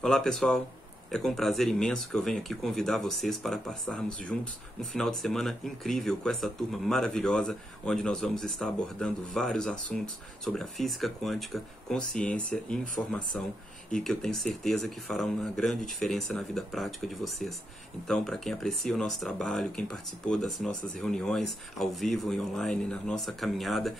Olá pessoal, é com prazer imenso que eu venho aqui convidar vocês para passarmos juntos um final de semana incrível com essa turma maravilhosa, onde nós vamos estar abordando vários assuntos sobre a física quântica, consciência e informação e que eu tenho certeza que fará uma grande diferença na vida prática de vocês. Então, para quem aprecia o nosso trabalho, quem participou das nossas reuniões ao vivo e online, na nossa caminhada,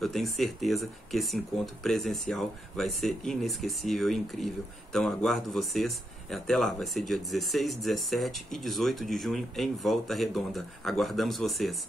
eu tenho certeza que esse encontro presencial vai ser inesquecível e incrível. Então, aguardo vocês. Até lá, vai ser dia 16, 17 e 18 de junho em Volta Redonda. Aguardamos vocês.